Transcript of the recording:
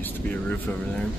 Used to be a roof over there.